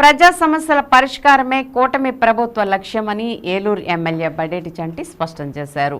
ప్రజా సమస్యల పరిష్కారమే కూటమి ప్రభుత్వ లక్ష్యమని ఏలూరు ఎమ్మెల్యే బడేటి చంటి స్పష్టం చేశారు.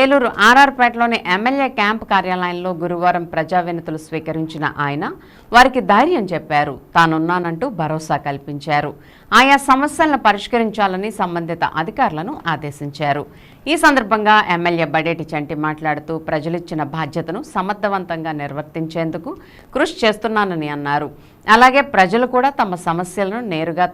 ఏలూరు ఆర్ఆర్పేటలోని ఎమ్మెల్యే క్యాంప్ కార్యాలయంలో గురువారం ప్రజా వినతులు స్వీకరించిన ఆయన వారికి ధైర్యం చెప్పారు. తానున్నానంటూ భరోసా కల్పించారు. ఆయా సమస్యలను పరిష్కరించాలని సంబంధిత అధికారులను ఆదేశించారు. ఈ సందర్భంగా ఎమ్మెల్యే బడేటి చంటి మాట్లాడుతూ ప్రజలిచ్చిన బాధ్యతను సమర్థవంతంగా నిర్వర్తించేందుకు కృషి చేస్తున్నానని అన్నారు. అలాగే ప్రజలు కూడా తమ సమస్యలను నేరుగా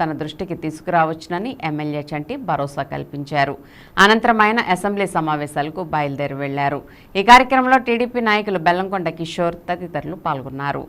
తన దృష్టికి తీసుకురావచ్చునని ఎమ్మెల్యే చంటి భరోసా కల్పించారు. అనంతరం ఆయన అసెంబ్లీ సమావేశాలకు బయలుదేరి వెళ్ళారు. ఈ కార్యక్రమంలో టీడీపీ నాయకులు బెల్లంకొండ కిషోర్ తదితరులు పాల్గొన్నారు.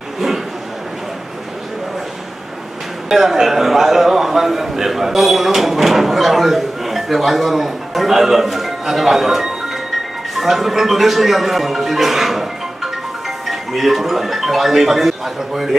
ఎప్పుడు?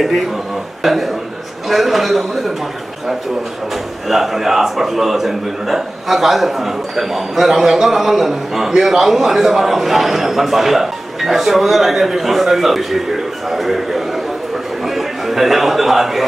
ఏంటి? లేదు, హాస్పిటల్లో కాదు. మామూలు మరి రాము వెళ్దాం రమ్మని అన్న. ఆ. మేము రాము అనేది మాట్లాడుతున్నాం చెప్పండి పర్లే. అదేమవుతుంది మాకే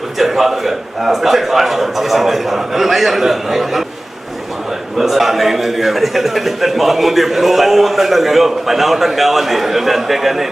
వచ్చారు. ఫాదర్ గారు. ముందు ఎప్పుడో. ఇదిగో, పని అవటం కావాలి. అంటే అంతేగాని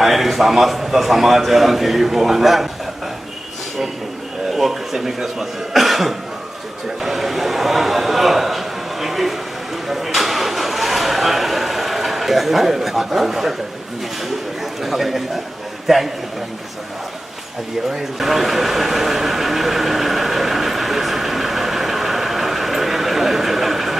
ఆయనకి సమస్త సమాచారం తెలియకుండా. Thank you thank you so much అది ఇరవై ఐదు.